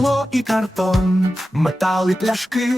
скло і картон, метал і пляшки,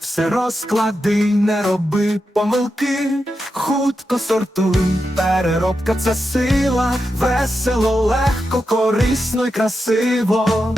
все розклади, не роби помилки, хутко сортуй, переробка це сила, весело, легко, корисно і красиво.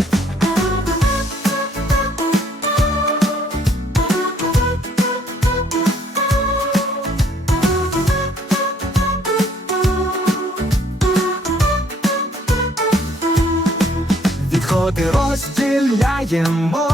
Відходи розділяємо,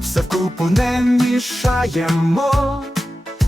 все вкупу не мішаємо,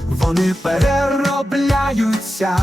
вони переробляються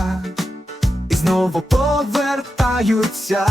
і знову повертаються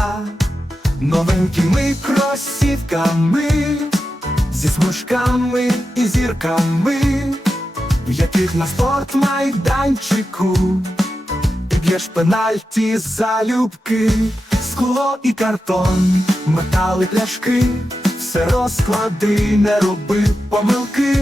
новенькими кросівками, зі смужками і зірками, в яких на спортмайданчику ти б'єш пенальті залюбки, скло і картон, метали пляшки, все розклади, не роби помилки,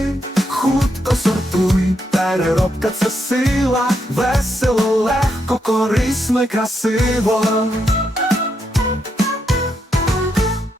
хутко сортуй, переробка це сила, весело, легко, корисно красиво.